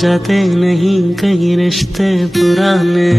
जाते नहीं कहीं रिश्ते पुराने।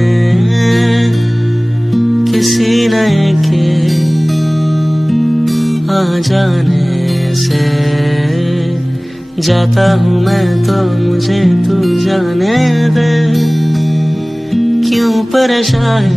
किसी नए के आ जाने से। जाता हूँ मैं तो मुझे तू जाने दे। क्यों परेशान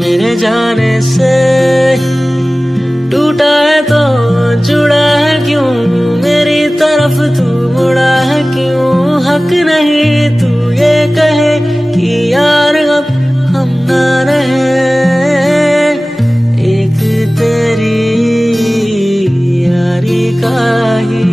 मेरे जाने से? टूटा है तो जुड़ा नहीं, तू ये कहे कि यार अब हम ना रहे। एक तेरी यारी का ही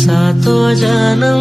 सातों जन्म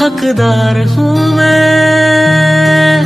हकदार हूँ मैं।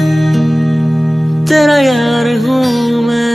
तेरा यार हूँ मैं।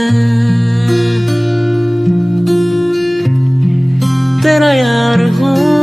तेरा यार हूँ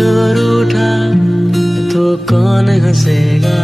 तू जो रूठा तो कौन हंसेगा?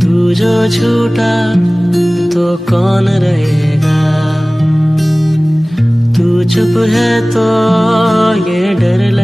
तू जो छूटा तो कौन रहेगा? तू चुप है तो ये डर लगता है